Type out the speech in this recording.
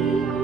you.